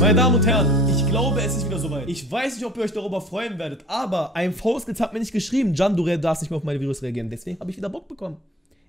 Meine Damen und Herren, ich glaube, es ist wieder soweit. Ich weiß nicht, ob ihr euch darüber freuen werdet, aber ein Faustkids hat mir nicht geschrieben, Jan, du darfst nicht mehr auf meine Videos reagieren. Deswegen habe ich wieder Bock bekommen.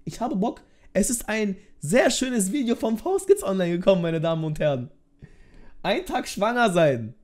Ich habe Bock. Es ist ein sehr schönes Video vom Faustkids online gekommen, meine Damen und Herren. Ein Tag schwanger sein.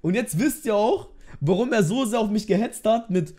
Und jetzt wisst ihr auch, warum er so sehr auf mich gehetzt hat mit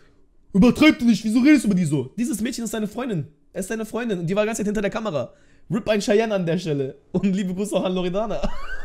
Übertreib dich nicht, wieso redest du über die so? Dieses Mädchen ist seine Freundin. Er ist seine Freundin und die war die ganze Zeit hinter der Kamera. Rip ein Cheyenne an der Stelle. Und liebe Grüße auch an Loredana.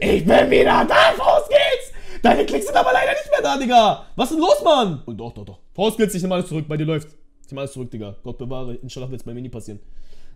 ich bin wieder da, Faustkids! Deine Klicks sind aber leider nicht mehr da, Digga! Was ist denn los, Mann? Und doch, doch, doch. Faustkids, ich nehme alles zurück, bei dir läuft. Ich nehme alles zurück, Digga. Gott bewahre. Inshallah wird es bei mir nie passieren.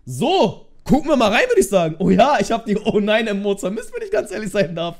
So, gucken wir mal rein, würde ich sagen. Oh ja, ich habe die Oh nein Emotes vermisst, wenn ich ganz ehrlich sein darf.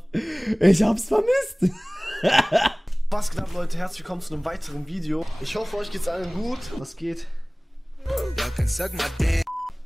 Ich hab's vermisst. Was geht ab, Leute? Herzlich willkommen zu einem weiteren Video. Ich hoffe, euch geht's allen gut. Was geht?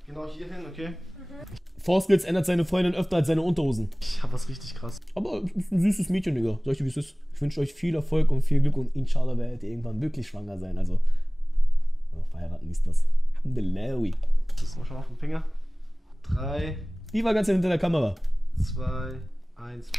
Genau hier hin, okay? Faustkids ändert seine Freundin öfter als seine Unterhosen. Ich hab was richtig krass. Aber es ist ein süßes Mädchen, Digga. Sag ich dir, wie es ist. Ich wünsche euch viel Erfolg und viel Glück und inshallah werdet ihr irgendwann wirklich schwanger sein. Also, oh, verheiraten ist das. Alhamdulillah. Das mal schon auf den Finger. 3, Die war ganz hinter der Kamera. 2, 1.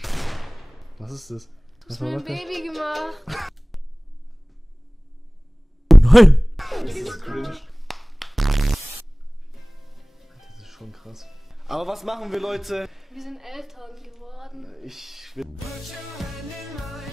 Was ist das? Du hast mir ein Baby gemacht. Nein! Das ist cringe. Das ist schon krass. Aber was machen wir, Leute? Wir sind Eltern geworden. Ich will.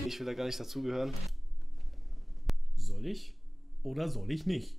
Ich will da gar nicht dazugehören. Soll ich oder soll ich nicht?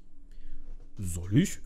Soll ich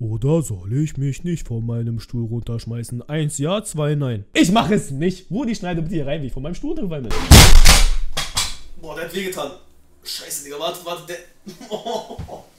oder soll ich mich nicht von meinem Stuhl runterschmeißen? Eins ja, zwei nein. Ich mache es nicht. Rudi, schneide bitte hier rein, wie ich von meinem Stuhl runtergefallen bin. Boah, der hat wehgetan. Scheiße, Digga, warte, warte, der.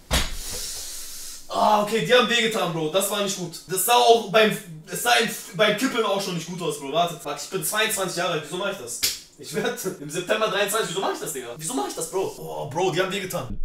Ah, okay, die haben wehgetan, Bro. Das war nicht gut. Das sah auch beim, es sah im, beim Kippeln auch schon nicht gut aus, Bro. Warte, fuck, ich bin 22 Jahre alt. Wieso mache ich das? Ich werde im September 23. Wieso mache ich das, Digga? Wieso mache ich das, Bro? Oh, Bro, die haben wehgetan.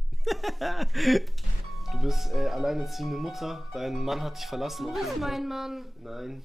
Du bist äh, alleinerziehende Mutter. Dein Mann hat dich verlassen. Du bist mein Mann. Nein.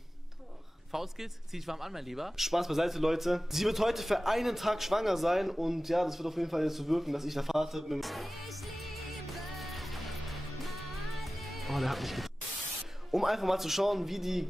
Faustkids, zieh dich warm an, mein Lieber. Spaß beiseite, Leute. Sie wird heute für einen Tag schwanger sein und ja, das wird auf jeden Fall jetzt so wirken, dass ich der Vater mit. Oh, der hat mich getroffen. Um einfach mal zu schauen, wie die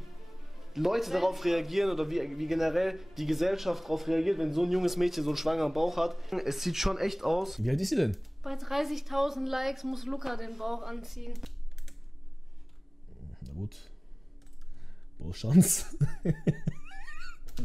Leute darauf reagieren oder wie, wie generell die Gesellschaft darauf reagiert, wenn so ein junges Mädchen so einen schwangeren Bauch hat. Es sieht schon echt aus. Wie alt ist sie denn? Bei 30.000 Likes muss Luca den Bauch anziehen. Na gut. Chance.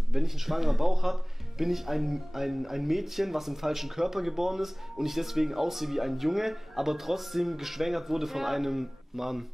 Wenn ich einen schwangeren Bauch habe, bin ich ein, ein, ein Mädchen, was im falschen Körper geboren ist und ich deswegen aussehe wie ein Junge, aber trotzdem geschwängert wurde von Ja. einem Mann.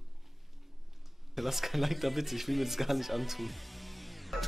Lass kein Like da bitte, ich will mir das gar nicht antun.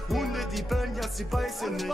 Hunde, die bellen, ja, sie beißen nicht.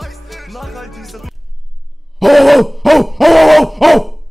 Mach all diese Ho, ho, ho, ho, ho, ho!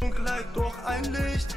Dunkelheit durch ein Licht.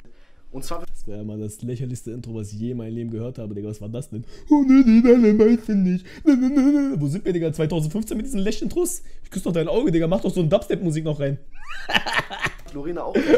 Und zwar Das wäre mal das lächerlichste Intro, was ich je in meinem Leben gehört habe, Digga. Was war das denn? Oh, ne, die alle meisten nicht. Wo sind wir, Digga? 2015 mit diesen Lächeln-Intros? Ich küsse doch dein Auge, Digga. Mach doch so ein Dubstep-Musik noch rein. Lorena auch. Ich hab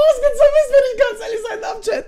ausgezogen, wenn ich ganz ehrlich sein darf, Chat.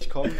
Ich komm.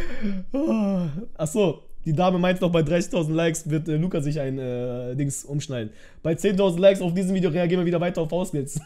Oh. Achso, die Dame meint noch, bei 30.000 Likes wird äh, Luca sich ein äh, Dings umschneiden. Bei 10.000 Likes auf diesem Video reagieren wir wieder weiter auf Ausnitz.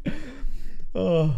oh.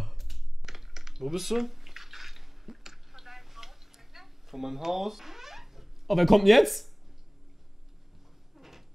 Wo bist du? Von meinem Haus. oh, wer kommt denn jetzt?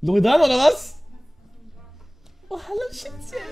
Loredana oder was? Oh, hallo Schätzchen.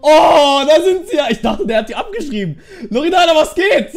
Oh, da sind sie ja. Ich dachte, der hat die abgeschrieben. Loredana, was geht? Ich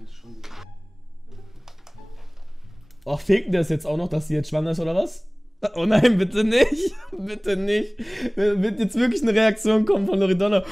will schon. Ach, fake das jetzt auch noch, dass sie jetzt schwanger ist oder was? Oh nein, bitte nicht. Bitte nicht. Wird jetzt wirklich eine Reaktion kommen von Loredana?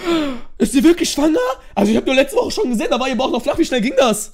Ist sie wirklich schwanger? Also ich habe nur letzte Woche schon gesehen, da war ihr Bauch noch flach. Wie schnell ging das?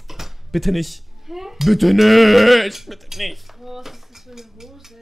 Bitte nicht. Bitte nicht. Bitte nicht. Oh, was ist das für eine Hose?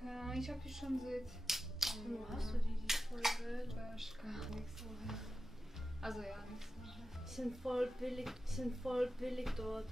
Keine Ahnung, ich hab die schon seit. Wo hast du die? Die ist voll geil. Ich gar nichts. Also ja, nichts. Die sind voll billig. Die sind voll billig dort.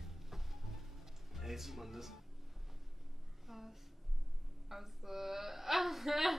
Hey, sieht man das? Was? Also.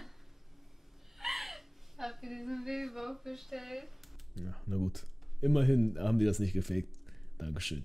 Habt ihr diesen Babybauch bestellt? Ja, na gut. Immerhin haben die das nicht gefaked. Dankeschön.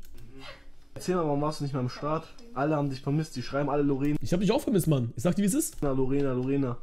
Erzähl mal, warum warst du nicht mehr am Start? Alle haben dich vermisst, die schreiben alle Lorena, Ich hab dich auch vermisst, Mann. Ich sag dir, wie es ist. Lorena, Lorena.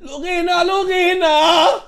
Lorena, Lorena!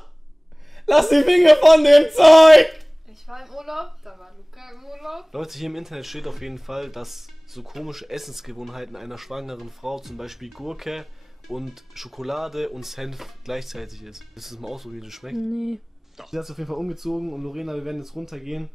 Lass die Finger von dem Zeug! Ich war im Urlaub, da war Luca im Urlaub. Leute, hier im Internet steht auf jeden Fall, dass so komische Essensgewohnheiten einer schwangeren Frau, zum Beispiel Gurke und Schokolade und Senf gleichzeitig ist. Willst du das mal ausprobieren, wie das schmeckt? Nee. Sie hat sich auf jeden Fall umgezogen und Lorena, wir werden jetzt runtergehen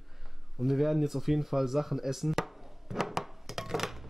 und wir werden jetzt auf jeden Fall Sachen essen.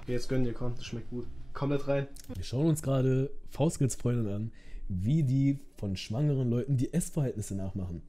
Okay, jetzt gönn dir, komm, das schmeckt gut. Komplett rein. Wir schauen uns gerade Faustgills Freundin an, wie die von schwangeren Leuten die Essverhältnisse nachmachen.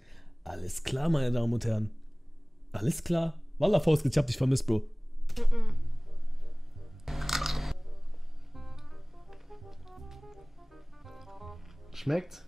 Alles klar, meine Damen und Herren. Alles klar. Wallah, Faustgills, ich hab dich vermisst, Bro. Schmeckt?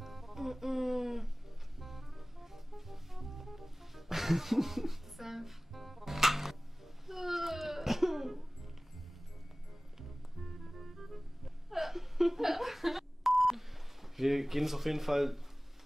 Wir gehen jetzt auf jeden Fall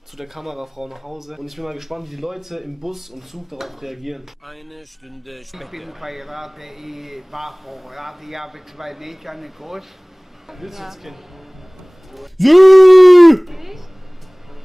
zu der Kamerafrau nach Hause und ich bin mal gespannt, wie die Leute im Bus und Zug darauf reagieren. Eine Stunde Ich später. bin verheiratet, ich war verheiratet, ich habe zwei Mädchen, eine groß. Willst du jetzt Kind? Sie!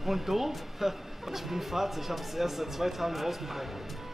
Und du? Ich bin Vater, ich habe es erst seit zwei Tagen rausbekommen.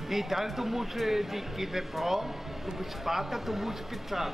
Nee, dann du musst äh, die, diese Frau, du bist Vater, du musst bezahlen.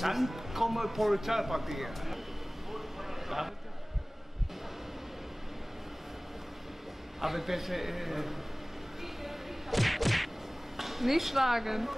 Dann kommt Polizei bei dir. Aber das, äh, Nicht schlagen.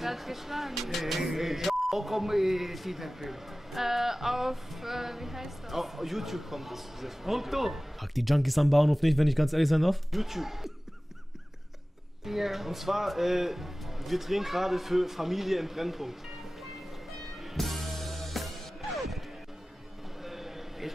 Wer hat geschlagen? äh, wo kommt äh, dieser Film? Äh, auf, äh, wie heißt das? Auf YouTube kommt es. diese- Und du? Frag die Junkies am Bahnhof nicht, wenn ich ganz ehrlich sein darf. YouTube. Hier. Und zwar, äh, wir drehen gerade für Familie im Brennpunkt. Ist,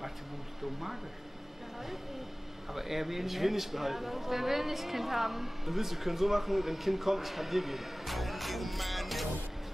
was musst du machen? Aber er will Ich will nicht behalten. Wer will nicht Kind haben? Du willst, wir können so machen, wenn ein Kind kommt, ich kann dir geben.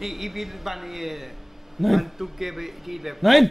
Nee, ich will, wann, äh, Nein. du gebe, jede Nein!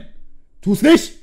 Tu's nicht!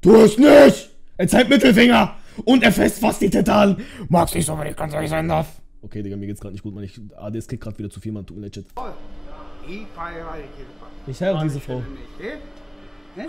Tu es nicht! Er zeigt Mittelfinger! Und er fest fast die Tette an! Mag's nicht so, wenn ich ganz ehrlich sein darf. Okay, Digga, mir geht's gerade nicht gut, Mann. Ich, ADS kickt gerade wieder zu viel, Mann. Tut mir leid, shit. Ich heirate diese Frau. nicht, eh? Ne?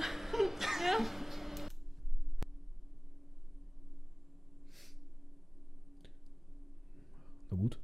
Na gut.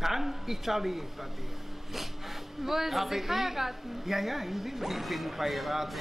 Dann ich zahle ich bei dir. Wollen sie ich- heiraten? Ja, ja, ich will, ich bin verheiratet.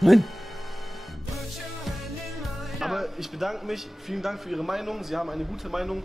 Nein! Aber ich bedanke mich, vielen Dank für Ihre Meinung. Sie haben eine gute Meinung.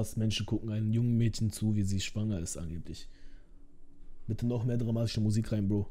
Krass, Menschen gucken einem jungen Mädchen zu, wie sie schwanger ist, angeblich. Bitte noch mehr dramatische Musik rein, Bro.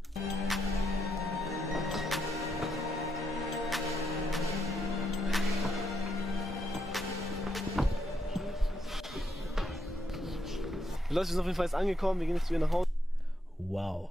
Die Leute sind auf jeden Fall jetzt angekommen. Wir gehen jetzt zu ihr nach Hause. Wow.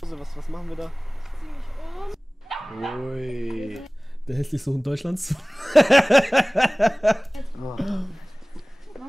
Was, was machen wir da? Ui. Der hässlichste Hund Deutschlands.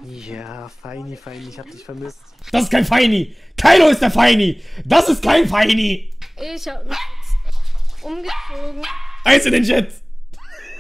Ja, Feini, Feini, ich hab dich vermisst. Das ist kein Feini! Kylo ist der Feini! Das ist kein Feini! Ich hab mich jetzt umgezogen. Eins in den Chat!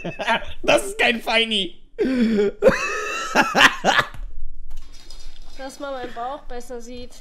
Das ist kein Feini! Dass man meinen Bauch besser sieht.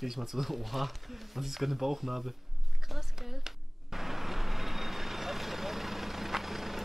Geh ich mal zu. Oha, was ist für eine Bauchnarbe? Krass, gell?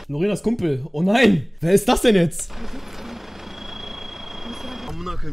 Lorenas Kumpel. Oh nein! Wer ist das denn jetzt?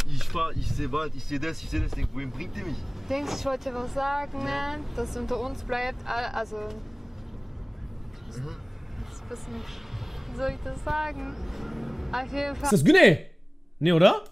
Ich fahr, ich seh Wald, ich seh das, ich seh das, Ding. wohin bringt ihr mich? Denkst ich wollte was sagen, ne? Dass es unter uns bleibt. Al- Also. Das ist ein bisschen. Wie soll ich das sagen? Auf jeden Ist Fall. das Güne? Nee, oder?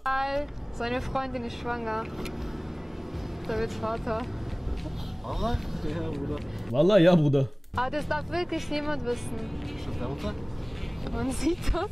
Seine Freundin ist schwanger. Davids Vater. Allah? Ja, Bruder. Wallah, ja, Bruder. Aber das darf wirklich niemand wissen. Schon der Mutter? Man sieht das.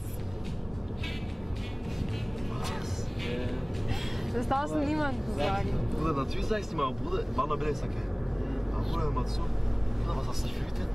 Das darfst du niemandem sagen. Bruder, natürlich sag ich's dir mal, Bruder, Wanna bin ich sag, aber Bruder, hör mal zu. Bruder, was hast du dich verhütet?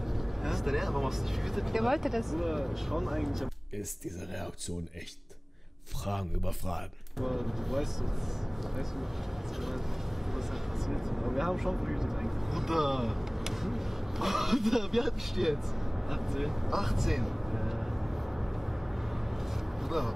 Das ist dein Ernst, warum hast du dich verhütet? Der wollte das. Bruder, schon eigentlich, Ist diese Reaktion echt Fragen über Fragen? aber du weißt, du weißt, du, was halt passiert. Aber wir haben schon verhütet eigentlich. Bruder, Bruder, wie alt bist du jetzt? 18. 18? Bruder,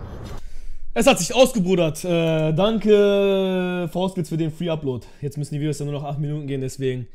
Es hat sich ausgebrudert. Äh, danke, Faustblitz, für den Free Upload. Jetzt müssen die Videos ja nur noch 8 Minuten gehen, deswegen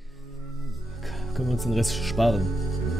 können wir uns den Rest sparen.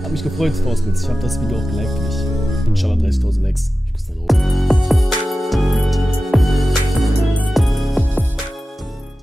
Hab mich gefreut, Faustblitz. Ich habe das Video auch geliked für dich. Inshallah 30.000 Likes. Ich küsse deine Augen.